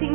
Ang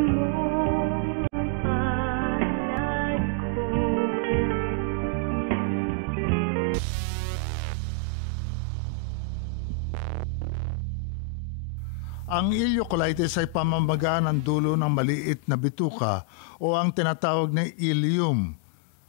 ileocolitis ay pamamaga ng dulo ng maliit na bituka o ang tinatawag na ileum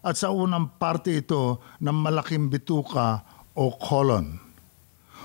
at sa unang parte ito ng malaking bituka o colon.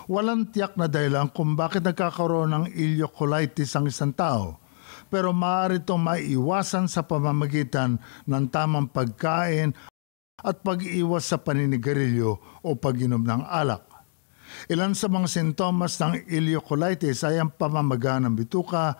Walang tiyak na dahilan kung bakit nagkakaroon ng ileocolitis ang isang tao pero maaari itong maiwasan sa pamamagitan ng tamang pagkain at pag-iwas sa paninigarilyo o pag-inom ng alak. Ilan sa mga sintomas ng ileocolitis ay ang pamamaga ng bituka,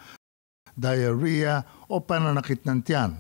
diarrhea o pananakit ng tiyan.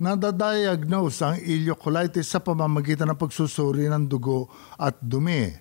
Nadadiagnose ang ileocolitis sa pamamagitan ng pagsusuri ng dugo at dumi.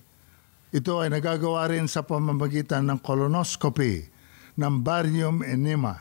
Ito ay nagagawa rin sa pamamagitan ng colonoscopy ng barium enema.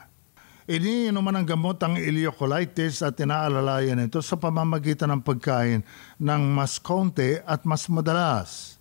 Iniinuman ng gamot ang ileocolitis at inaalalayan ito sa pamamagitan ng pagkain ng mas konti at mas madalas.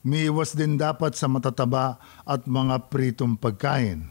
Miiwas din dapat sa matataba at mga pritong pagkain.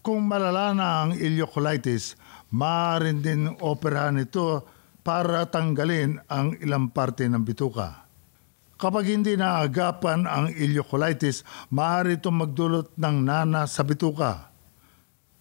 Kung malala na ang ileocolitis, maaaring din operahan ito para tanggalin ang ilang parte ng bituka. Kapag hindi naagapan ang ileocolitis, maaari itong magdulot ng nana sa bituka,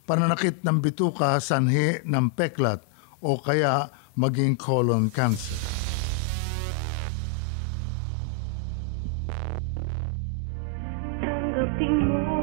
pananakit ng bituka, sanhi ng peklat o kaya maging colon cancer. Tanggapin mo